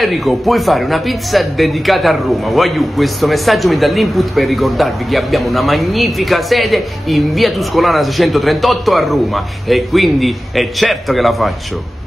Enrico, puoi fare una pizza dedicata a Roma. Voglio questo messaggio mi dà l'input per ricordarvi che abbiamo una magnifica sede in via Tuscolana 638 a Roma e quindi è certo che la faccio.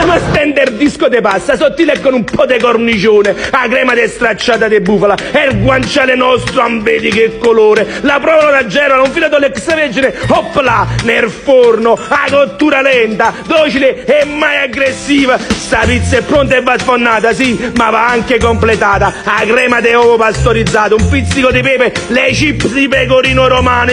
Andiamo a stendere disco di pasta sottile con un po' di cornicione, la crema di stracciata di bufala e il guanciale nostro, vedi che colore, la provola da Genova, un filato l'extravergine, là, nel forno, a cottura lenta, docile e mai aggressiva. Sta pizza è pronta e va sfonnata, sì, ma va anche completata. La crema di uovo pastorizzato, un pizzico di pepe, le chips di pecorino romano,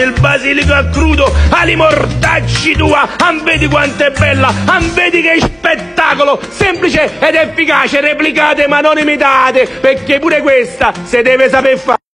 il basilico a crudo, ali mortacci tua, vedi quanto è bella, vedi che spettacolo spettacolo semplice ed efficace, replicate ma non imitate, perché pure questa si deve saper fare.